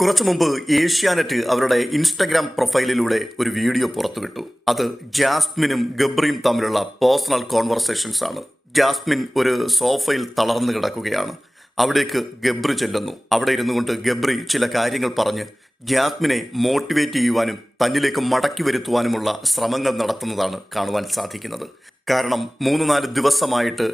കുറച്ചു മുമ്പ് ഏഷ്യാനെറ്റ് അവരുടെ ഇൻസ്റ്റഗ്രാം പ്രൊഫൈലിലൂടെ ഒരു വീഡിയോ പുറത്തുവിട്ടു. അത് ജാസ്മിനും ഗബ്രിയും തമ്മിലുള്ള പേഴ്സണൽ കോൺവെർസേഷൻസ് ആണ്. ജാസ്മിൻ ഒരു സോഫയിൽ തളർന്നു കിടക്കുകയാണ്. അവിടേക്ക് ഗബ്രി ചെല്ലുന്നു. അവിടെ ഇരുന്നു കൊണ്ട് ഗബ്രി ചില കാര്യങ്ങൾ പറഞ്ഞ് ജാസ്മിനെ മോട്ടിവേറ്റ് ചെയ്യുവാനും തന്നിലേക്ക് മടക്കി വരുത്തുവാനുമുള്ള ശ്രമങ്ങൾ നടത്തുന്നതാണ് കാണുവാൻ സാധിക്കുന്നത്. കാരണം മൂന്ന് നാല് ദിവസമായിട്ട്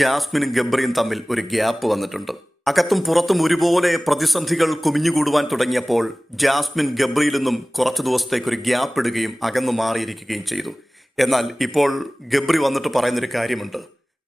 ജാസ്മിനും ഗബ്രിയും തമ്മിൽ ഒരു ഗ്യാപ്പ് വന്നിട്ടുണ്ട്. അകത്തും പുറത്തും ഒരുപോലെ പ്രതിസന്ധികൾ കുമിഞ്ഞുകൂടുവാൻ തുടങ്ങിയപ്പോൾ ജാസ്മിൻ ഗബ്രിയിൽ നിന്നും കുറച്ചു ദിവസത്തേക്ക് ഒരു ഗ്യാപ്പ് ഇടുകയും അകന്നു മാറിയിരിക്കുകയും ചെയ്തു. എന്നാൽ ഇപ്പോൾ ഗബ്രി വന്നിട്ട് പറയുന്നൊരു കാര്യമുണ്ട്.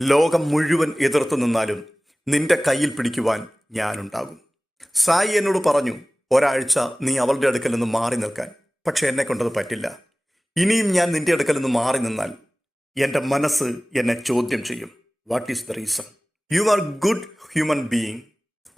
ലോകം മുഴുവൻ എതിർത്ത് നിന്നാലും നിന്റെ കയ്യിൽ പിടിക്കുവാൻ ഞാനുണ്ടാകും. സായി എന്നോട് പറഞ്ഞു ഒരാഴ്ച നീ അവളുടെ അടുക്കൽ നിന്ന് മാറി നിൽക്കാൻ. പക്ഷെ എന്നെ കൊണ്ടത് പറ്റില്ല. ഇനിയും ഞാൻ നിന്റെ അടുക്കൽ നിന്ന് മാറി നിന്നാൽ എന്റെ മനസ്സ് എന്നെ ചോദ്യം ചെയ്യും. What is the reason you are good human being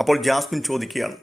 അപ്പോൾ ജാസ്മിൻ ചോദിക്കുകയാണ്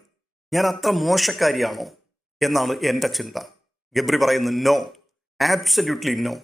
ഞാൻ അത്ര മോശക്കാരിയാണോ? എന്നാണ് എന്റെ ചിന്ത. ഗബ്രി പറയുന്നു no absolutely no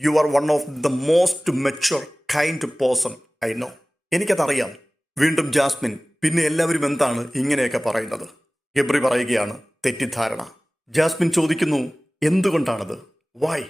you are one of the most mature kind person I know എനിക്കതറിയാം. വീണ്ടും ജാസ്മിൻ പിന്നെ എല്ലാവരും എന്താണ് ഇങ്ങനെയൊക്കെ പറയുന്നത്? ഗബ്രി പറയുകയാണ് തെറ്റിദ്ധാരണ. ജാസ്മിൻ ചോദിക്കുന്നു എന്തുകൊണ്ടാണത്? വൈ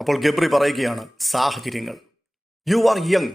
അപ്പോൾ ഗബ്രി പറയുകയാണ് സാഹചര്യങ്ങൾ. യു ആർ യങ്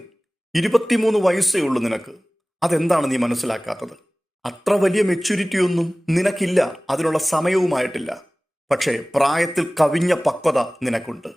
ഇരുപത്തിമൂന്ന് വയസ്സേ ഉള്ളൂ നിനക്ക്. അതെന്താണ് നീ മനസ്സിലാക്കാത്തത്? അത്ര വലിയ മെച്യൂരിറ്റി ഒന്നും നിനക്കില്ല അതിനുള്ള സമയവുമായിട്ടില്ല. പക്ഷേ പ്രായത്തിൽ കവിഞ്ഞ പക്വത നിനക്കുണ്ട്.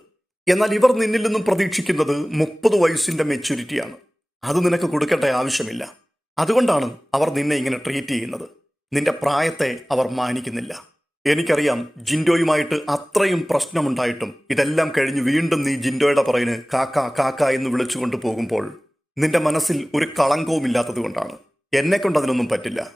എന്നാൽ ഇവർ നിന്നിൽ നിന്നും പ്രതീക്ഷിക്കുന്നത് മുപ്പത് വയസ്സിന്റെ മെച്യൂരിറ്റിയാണ് അത് നിനക്ക് കൊടുക്കേണ്ട ആവശ്യമില്ല. അതുകൊണ്ടാണ് അവർ നിന്നെ ഇങ്ങനെ ട്രീറ്റ് ചെയ്യുന്നത്. നിന്റെ പ്രായത്തെ അവർ മാനിക്കുന്നില്ല. എനിക്കറിയാം ജിൻഡോയുമായിട്ട് അത്രയും പ്രശ്നമുണ്ടായിട്ടും ഇതെല്ലാം കഴിഞ്ഞ് വീണ്ടും നീ ജിൻഡോയുടെ പറയിന് കാക്ക കാക്ക എന്ന് വിളിച്ചുകൊണ്ട് പോകുമ്പോൾ നിന്റെ മനസ്സിൽ ഒരു കളങ്കവും ഇല്ലാത്തത് കൊണ്ടാണ്. എന്നെ കൊണ്ട് അതിനൊന്നും പറ്റില്ല.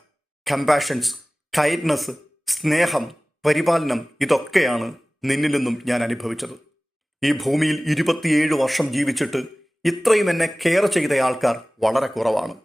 കമ്പാഷൻസ് കൈറ്റ്നസ് സ്നേഹം പരിപാലനം ഇതൊക്കെയാണ് നിന്നിൽ നിന്നും ഞാൻ അനുഭവിച്ചത്. ഈ ഭൂമിയിൽ ഇരുപത്തിയേഴ് വർഷം ജീവിച്ചിട്ട് ഇത്രയും എന്നെ കെയർ ചെയ്ത ആൾക്കാർ വളരെ കുറവാണ്.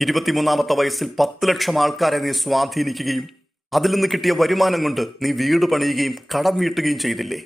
ഇരുപത്തിമൂന്നാമത്തെ വയസ്സിൽ പത്ത് ലക്ഷം ആൾക്കാരെ നീ സ്വാധീനിക്കുകയും അതിൽ നിന്ന് കിട്ടിയ വരുമാനം കൊണ്ട് നീ വീട് പണിയുകയും കടം വീട്ടുകയും ചെയ്തില്ലേ?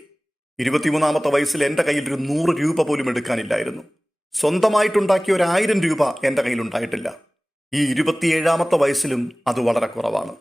ഇരുപത്തിമൂന്നാമത്തെ വയസ്സിൽ എന്റെ കയ്യിൽ ഒരു നൂറ് രൂപ പോലും എടുക്കാനില്ലായിരുന്നു. സ്വന്തമായിട്ടുണ്ടാക്കിയ ഒരായിരം രൂപ എന്റെ കയ്യിൽ ഉണ്ടായിട്ടില്ല ഈ ഇരുപത്തിയേഴാമത്തെ വയസ്സിലും അത് വളരെ കുറവാണ്.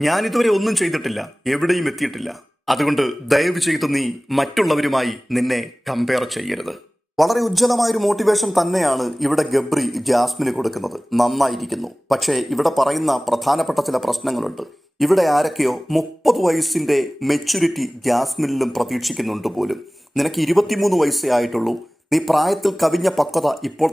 ഞാൻ ഇതുവരെ ഒന്നും ചെയ്തിട്ടില്ല എവിടെയും എത്തിയിട്ടില്ല. അതുകൊണ്ട് ദയവ് ചെയ്ത് നീ മറ്റുള്ളവരുമായി നിന്നെ കമ്പയർ ചെയ്യരുത്. വളരെ ഉജ്ജ്വലമായ ഒരു മോട്ടിവേഷൻ തന്നെയാണ് ഇവിടെ ഗബ്രി ജാസ്മിന് കൊടുക്കുന്നത്. നന്നായിരിക്കുന്നു. പക്ഷേ ഇവിടെ പറയുന്ന പ്രധാനപ്പെട്ട ചില പ്രശ്നങ്ങളുണ്ട്. ഇവിടെ ആരൊക്കെയോ മുപ്പത് വയസ്സിന്റെ മെച്യൂരിറ്റി ജാസ്മിനിലും പ്രതീക്ഷിക്കുന്നുണ്ട് പോലും. നിനക്ക് ഇരുപത്തിമൂന്ന് വയസ്സേ ആയിട്ടുള്ളൂ. നീ പ്രായത്തിൽ കവിഞ്ഞ പക്വത ഇപ്പോൾ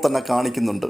തന്നെ കാണിക്കുന്നുണ്ട്.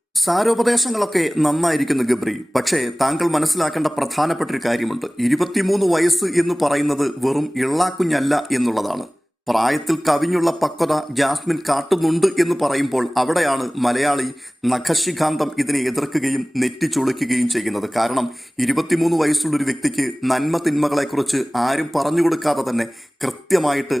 സാരോപദേശങ്ങളൊക്കെ നന്നായിരിക്കുന്നു ഗബ്രി. പക്ഷേ താങ്കൾ മനസ്സിലാക്കേണ്ട പ്രധാനപ്പെട്ട ഒരു കാര്യമുണ്ട്. ഇരുപത്തിമൂന്ന് വയസ്സ് എന്ന് പറയുന്നത് വെറും ഇള്ളാക്കുഞ്ഞല്ല എന്നുള്ളതാണ്. പ്രായത്തിൽ കവിഞ്ഞുള്ള പക്വത ജാസ്മിൻ കാട്ടുന്നുണ്ട് എന്ന് പറയുമ്പോൾ അവിടെയാണ് മലയാളി നഖശിഖാന്തം ഇതിനെ എതിർക്കുകയും നെറ്റിച്ചുളിക്കുകയും ചെയ്യുന്നത്. കാരണം ഇരുപത്തിമൂന്ന് വയസ്സുള്ള ഒരു വ്യക്തിക്ക് നന്മ തിന്മകളെക്കുറിച്ച് ആരും പറഞ്ഞു കൊടുക്കാതെ തന്നെ കൃത്യമായിട്ട്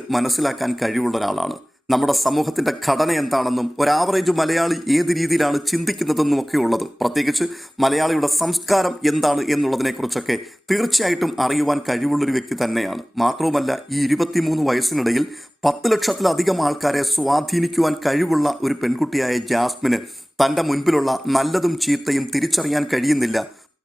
മനസ്സിലാക്കാൻ കഴിവുള്ള ഒരാളാണ്. നമ്മുടെ സമൂഹത്തിന്റെ ഘടന എന്താണെന്നും ഒരു ആവറേജ് മലയാളി ഏത് രീതിയിലാണ് ചിന്തിക്കുന്നതെന്നും ഒക്കെ ഉള്ളത്. പ്രത്യേകിച്ച് മലയാളിയുടെ സംസ്കാരം എന്താണ് എന്നുള്ളതിനെക്കുറിച്ചൊക്കെ തീർച്ചയായിട്ടും അറിയുവാൻ കഴിവുള്ളൊരു വ്യക്തി തന്നെയാണ്. മാത്രവുമല്ല ഈ ഇരുപത്തിമൂന്ന് വയസ്സിനിടയിൽ പത്ത് ലക്ഷത്തിലധികം ആൾക്കാരെ സ്വാധീനിക്കുവാൻ കഴിവുള്ള ഒരു പെൺകുട്ടിയായ ജാസ്മിന് തന്റെ മുൻപിലുള്ള നല്ലതും ചീത്തയും തിരിച്ചറിയാൻ കഴിയുന്നില്ല.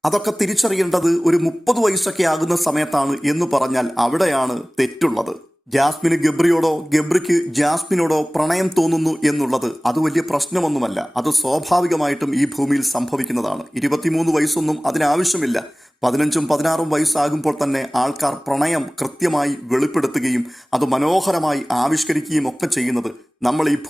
അതൊക്കെ തിരിച്ചറിയേണ്ടത് ഒരു മുപ്പത് വയസ്സൊക്കെ ആകുന്ന സമയത്താണ് എന്ന് പറഞ്ഞാൽ അവിടെയാണ് തെറ്റുള്ളത്. ജാസ്മിന് ഗബ്രിയോടോ ഗബ്രിക്ക് ജാസ്മിനോടോ പ്രണയം തോന്നുന്നു എന്നുള്ളത് അത് വലിയ പ്രശ്നമൊന്നുമല്ല. അത് സ്വാഭാവികമായിട്ടും ഈ ഭൂമിയിൽ സംഭവിക്കുന്നതാണ്. ഇരുപത്തിമൂന്ന് വയസ്സൊന്നും അതിനാവശ്യമില്ല. പതിനഞ്ചും പതിനാറും വയസ്സാകുമ്പോൾ തന്നെ ആൾക്കാർ പ്രണയം കൃത്യമായി വെളിപ്പെടുത്തുകയും അത് മനോഹരമായി ആവിഷ്കരിക്കുകയും ഒക്കെ ചെയ്യുന്നത് നമ്മൾ ഈ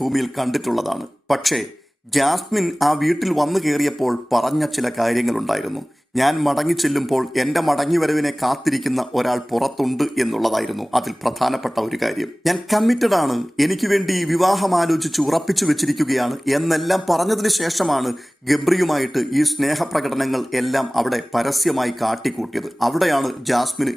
ഭൂമിയിൽ കണ്ടിട്ടുള്ളതാണ്. പക്ഷേ ജാസ്മിൻ ആ വീട്ടിൽ വന്നു കയറിയപ്പോൾ പറഞ്ഞ ചില കാര്യങ്ങളുണ്ടായിരുന്നു. ഞാൻ മടങ്ങി ചെല്ലുമ്പോൾ എന്റെ മടങ്ങിവരവിനെ കാത്തിരിക്കുന്ന ഒരാൾ പുറത്തുണ്ട് എന്നുള്ളതായിരുന്നു അതിൽ പ്രധാനപ്പെട്ട ഒരു കാര്യം. ഞാൻ കമ്മിറ്റഡ് ആണ്. എനിക്ക് വേണ്ടി വിവാഹം ആലോചിച്ച് ഉറപ്പിച്ചു വെച്ചിരിക്കുകയാണ്. എന്നെല്ലാം പറഞ്ഞതിന് ശേഷമാണ് ഗബ്രിയുമായിട്ട് ഈ സ്നേഹപ്രകടനങ്ങൾ എല്ലാം അവിടെ പരസ്യമായി കാട്ടിക്കൂട്ടിയത്. അവിടെയാണ് ജാസ്മിന്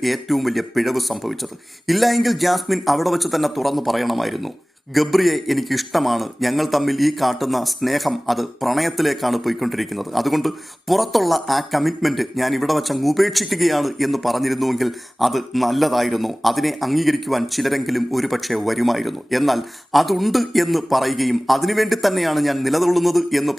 ഏറ്റവും വലിയ പിഴവ് സംഭവിച്ചത്. ഇല്ല ജാസ്മിൻ അവിടെ വെച്ച് തന്നെ തുറന്നു പറയണമായിരുന്നു. ഗബ്രിയെ എനിക്ക് ഇഷ്ടമാണ് ഞങ്ങൾ തമ്മിൽ ഈ കാട്ടുന്ന സ്നേഹം അത് പ്രണയത്തിലേക്കാണ് പോയിക്കൊണ്ടിരിക്കുന്നത്. അതുകൊണ്ട് പുറത്തുള്ള ആ കമ്മിറ്റ്മെന്റ് ഞാൻ ഇവിടെ വെച്ച് അങ്ങ് ഉപേക്ഷിക്കുകയാണ് എന്ന് പറഞ്ഞിരുന്നുവെങ്കിൽ അത് നല്ലതായിരുന്നു. അതിനെ അംഗീകരിക്കുവാൻ ചിലരെങ്കിലും ഒരുപക്ഷെ വരുമായിരുന്നു. എന്നാൽ അതുണ്ട് എന്ന് പറയുകയും അതിനുവേണ്ടി തന്നെയാണ് ഞാൻ നിലകൊള്ളുന്നത് എന്ന്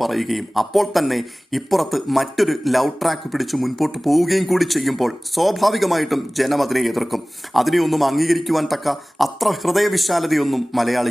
പറയുകയും അപ്പോൾ തന്നെ ഇപ്പുറത്ത് മറ്റൊരു ലവ് ട്രാക്ക് പിടിച്ച് മുൻപോട്ട് പോവുകയും കൂടി ചെയ്യുമ്പോൾ സ്വാഭാവികമായിട്ടും ജനം അതിനെ എതിർക്കും. അതിനെയൊന്നും അംഗീകരിക്കുവാൻ തക്ക അത്ര ഹൃദയവിശാലതയൊന്നും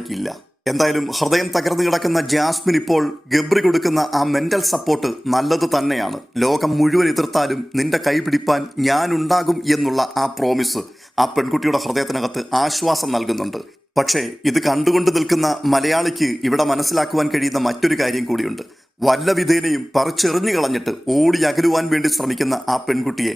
മലയാളിക്കില്ല എന്തായാലും ഹൃദയം തകർന്നു കിടക്കുന്ന ജാസ്മിൻ ഇപ്പോൾ ഗബ്രി കൊടുക്കുന്ന ആ മെന്റൽ സപ്പോർട്ട് നല്ലത് തന്നെയാണ്. ലോകം മുഴുവൻ എതിർത്താലും നിന്റെ കൈപിടിപ്പാൻ ഞാനുണ്ടാകും എന്നുള്ള ആ പ്രോമിസ് ആ പെൺകുട്ടിയുടെ ഹൃദയത്തിനകത്ത് ആശ്വാസം നൽകുന്നുണ്ട്. പക്ഷേ ഇത് കണ്ടുകൊണ്ട് നിൽക്കുന്ന മലയാളിക്ക് ഇവിടെ മനസ്സിലാക്കുവാൻ കഴിയുന്ന മറ്റൊരു കാര്യം കൂടിയുണ്ട്. വല്ല വിധേനയും പറിച്ചെറിഞ്ഞു കളഞ്ഞിട്ട് ഓടി അകലുവാൻ വേണ്ടി ശ്രമിക്കുന്ന ആ പെൺകുട്ടിയെ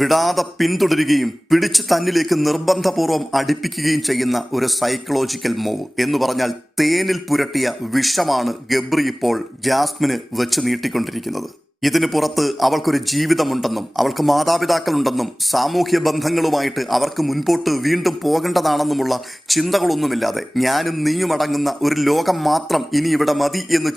വിടാതെ പിന്തുടരുകയും പിടിച്ച് തന്നിലേക്ക് നിർബന്ധപൂർവം അടുപ്പിക്കുകയും ചെയ്യുന്ന ഒരു സൈക്കോളജിക്കൽ മൂവ് എന്ന് പറഞ്ഞാൽ തേനിൽ പുരട്ടിയ വിഷമാണ് ഗബ്രി ഇപ്പോൾ ജാസ്മിന് വെച്ച് നീട്ടിക്കൊണ്ടിരിക്കുന്നത്. ഇതിന് പുറത്ത് അവൾക്കൊരു ജീവിതമുണ്ടെന്നും അവൾക്ക് മാതാപിതാക്കളുണ്ടെന്നും സാമൂഹ്യ ബന്ധങ്ങളുമായിട്ട് അവർക്ക് മുൻപോട്ട് വീണ്ടും പോകേണ്ടതാണെന്നുമുള്ള ചിന്തകളൊന്നുമില്ലാതെ ഞാനും നീയും അടങ്ങുന്ന ഒരു ലോകം മാത്രം ഇനി ഇവിടെ മതി എന്ന്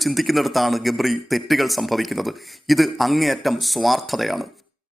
ചിന്തിക്കുന്നിടത്താണ് ഗബ്രി തെറ്റുകൾ സംഭവിക്കുന്നത്. ഇത് അങ്ങേയറ്റം സ്വാർത്ഥതയാണ്.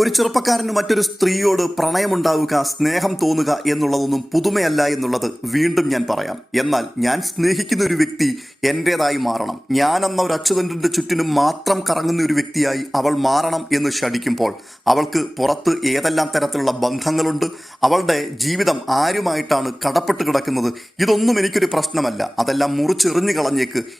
ഒരു ചെറുപ്പക്കാരന് മറ്റൊരു സ്ത്രീയോട് പ്രണയമുണ്ടാവുക സ്നേഹം തോന്നുക എന്നുള്ളതൊന്നും പുതുമയല്ല എന്നുള്ളത് വീണ്ടും ഞാൻ പറയാം. എന്നാൽ ഞാൻ സ്നേഹിക്കുന്ന ഒരു വ്യക്തി എന്റേതായി മാറണം. ഞാൻ എന്ന ഒരു അച്യുതന്റെ ചുറ്റിനും മാത്രം കറങ്ങുന്ന ഒരു വ്യക്തിയായി അവൾ മാറണം എന്ന് ശടിക്കുമ്പോൾ അവൾക്ക് പുറത്ത് ഏതെല്ലാം തരത്തിലുള്ള ബന്ധങ്ങളുണ്ട് അവളുടെ ജീവിതം ആരുമായിട്ടാണ് കടപ്പെട്ട് കിടക്കുന്നത് ഇതൊന്നും എനിക്കൊരു പ്രശ്നമല്ല. അതെല്ലാം മുറിച്ചെറിഞ്ഞു കളഞ്ഞേക്ക്.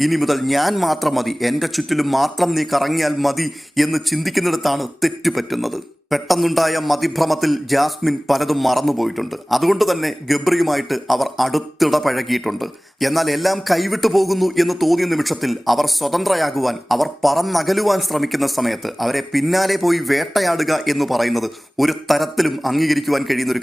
ഇനി മുതൽ ഞാൻ മാത്രം മതി. എന്റെ ചുറ്റിലും മാത്രം നീ കറങ്ങിയാൽ മതി എന്ന് ചിന്തിക്കുന്നിടത്താണ് തെറ്റുപറ്റുന്നത്. പെട്ടെന്നുണ്ടായ മതിഭ്രമത്തിൽ ജാസ്മിൻ പലതും മറന്നുപോയിട്ടുണ്ട്. അതുകൊണ്ട് തന്നെ ഗബ്രിയുമായിട്ട് അവർ അടുത്തിട പഴകിയിട്ടുണ്ട്. എന്നാൽ എല്ലാം കൈവിട്ടു പോകുന്നു എന്ന് തോന്നിയ നിമിഷത്തിൽ അവർ സ്വതന്ത്രയാകുവാൻ അവർ പറന്നകലുവാൻ ശ്രമിക്കുന്ന സമയത്ത് അവരെ പിന്നാലെ പോയി വേട്ടയാടുക എന്ന് പറയുന്നത് ഒരു തരത്തിലും അംഗീകരിക്കുവാൻ കഴിയുന്ന ഒരു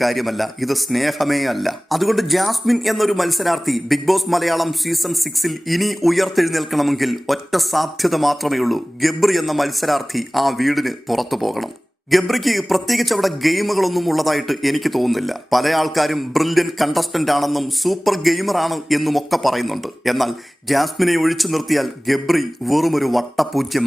കാര്യമല്ല. ഇത് സ്നേഹമേ അല്ല. അതുകൊണ്ട് ജാസ്മിൻ എന്നൊരു മത്സരാർത്ഥി ബിഗ് ബോസ് മലയാളം സീസൺ സിക്സിൽ ഇനി ഉയർത്തെഴുന്നേൽക്കണമെങ്കിൽ ഒറ്റ സാധ്യത മാത്രമേ ഉള്ളൂ ഗബ്രി എന്ന മത്സരാർത്ഥി ആ വീടിന് പുറത്തു പോകണം. ഗബ്രിക്ക് പ്രത്യേകിച്ച് അവിടെ ഗെയിമുകളൊന്നും ഉള്ളതായിട്ട് എനിക്ക് തോന്നുന്നില്ല. പല ആൾക്കാരും ബ്രില്യൻ കണ്ടസ്റ്റന്റ് ആണെന്നും സൂപ്പർ ഗെയിമർ ആണ് എന്നും ഒക്കെ പറയുന്നുണ്ട്. എന്നാൽ ജാസ്മിനെ ഒഴിച്ചു നിർത്തിയാൽ ഗബ്രി വെറും ഒരു വട്ടപൂജ്യം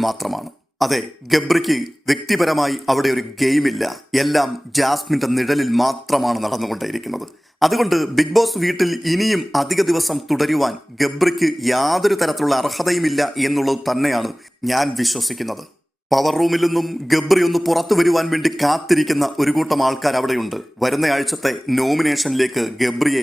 മാത്രമാണ്. അതെ ഗബ്രിക്ക് വ്യക്തിപരമായി അവിടെ ഒരു ഗെയിമില്ല. എല്ലാം ജാസ്മിന്റെ നിഴലിൽ മാത്രമാണ് നടന്നുകൊണ്ടേയിരിക്കുന്നത്. അതുകൊണ്ട് ബിഗ് ബോസ് വീട്ടിൽ ഇനിയും അധിക ദിവസം തുടരുവാൻ ഗബ്രിക്ക് യാതൊരു തരത്തിലുള്ള അർഹതയുമില്ല എന്നുള്ളത് തന്നെയാണ് ഞാൻ വിശ്വസിക്കുന്നത്. പവർ റൂമിൽ നിന്നും ഗബ്രി ഒന്ന് പുറത്തു വരുവാൻ വേണ്ടി കാത്തിരിക്കുന്ന ഒരു കൂട്ടം ആൾക്കാർ അവിടെയുണ്ട്. വരുന്ന ആഴ്ചത്തെ നോമിനേഷനിലേക്ക് ഗബ്രിയെ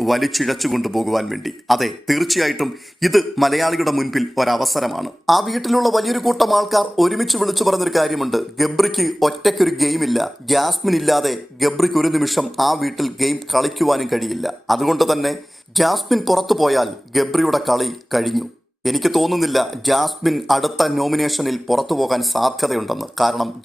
വലിച്ചിഴച്ചു കൊണ്ടുപോകുവാൻ വേണ്ടി. അതെ തീർച്ചയായിട്ടും ഇത് മലയാളികളുടെ മുൻപിൽ ഒരവസരമാണ്. ആ വീട്ടിലുള്ള വലിയൊരു കൂട്ടം ആൾക്കാർ ഒരുമിച്ച് വിളിച്ചു പറഞ്ഞൊരു കാര്യമുണ്ട്. ഗബ്രിക്ക് ഒറ്റയ്ക്കൊരു ഗെയിമില്ല. ജാസ്മിൻ ഇല്ലാതെ ഗബ്രിക്ക് ഒരു നിമിഷം ആ വീട്ടിൽ ഗെയിം കളിക്കുവാനും കഴിയില്ല. അതുകൊണ്ട് തന്നെ ജാസ്മിൻ പുറത്തു പോയാൽ ഗബ്രിയുടെ കളി കഴിഞ്ഞു. എനിക്ക് തോന്നുന്നില്ല ജാസ്മിൻ അടുത്ത നോമിനേഷനിൽ പുറത്തു പോകാൻ സാധ്യതയുണ്ടെന്ന്. കാരണം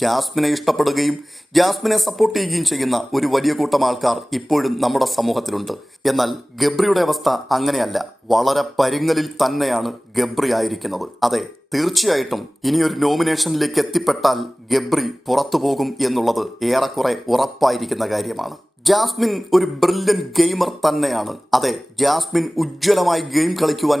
ജാസ്മിനെ ഇഷ്ടപ്പെടുകയും ജാസ്മിനെ സപ്പോർട്ട് ചെയ്യുകയും ചെയ്യുന്ന ഒരു വലിയ കൂട്ടം ആൾക്കാർ ഇപ്പോഴും നമ്മുടെ സമൂഹത്തിലുണ്ട്. എന്നാൽ ഗബ്രിയുടെ അവസ്ഥ അങ്ങനെയല്ല. വളരെ പരുങ്ങലിൽ തന്നെയാണ് ഗബ്രി ആയിരിക്കുന്നത്. അതെ തീർച്ചയായിട്ടും ഇനിയൊരു നോമിനേഷനിലേക്ക് എത്തിപ്പെട്ടാൽ ഗബ്രി പുറത്തു പോകും എന്നുള്ളത് ഏറെക്കുറെ ഉറപ്പായിരിക്കുന്ന കാര്യമാണ്. ജാസ്മിൻ ഒരു ബ്രില്യൻ ഗെയിമർ തന്നെയാണ്. അതെ ജാസ്മിൻ ഉജ്ജ്വലമായി ഗെയിം കളിക്കുവാൻ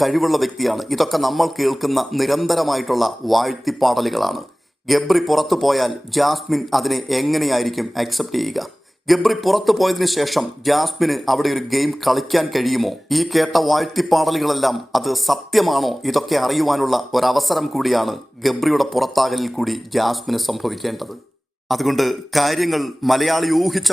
കഴിവുള്ള വ്യക്തിയാണ്. ഇതൊക്കെ നമ്മൾ കേൾക്കുന്ന നിരന്തരമായിട്ടുള്ള വാഴ്ത്തിപ്പാടലുകളാണ്. ഗബ്രി പുറത്തു പോയാൽ ജാസ്മിൻ അതിനെ എങ്ങനെയായിരിക്കും അക്സെപ്റ്റ് ചെയ്യുക? ഗബ്രി പുറത്തു പോയതിന് ശേഷം ജാസ്മിന് അവിടെ ഒരു ഗെയിം കളിക്കാൻ കഴിയുമോ? ഈ കേട്ട വാഴ്ത്തിപ്പാടലുകളെല്ലാം അത് സത്യമാണോ? ഇതൊക്കെ അറിയുവാനുള്ള ഒരവസരം കൂടിയാണ് ഗബ്രിയുടെ പുറത്താകലിൽ കൂടി ജാസ്മിന് സംഭവിക്കേണ്ടത്. അതുകൊണ്ട് കാര്യങ്ങൾ മലയാളി ഊഹിച്ച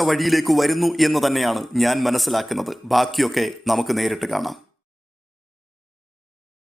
വഴിയിലേക്ക് വരുന്നു എന്ന് തന്നെയാണ് ഞാൻ മനസ്സിലാക്കുന്നത്. ബാക്കിയൊക്കെ നമുക്ക് നേരിട്ട് കാണാം.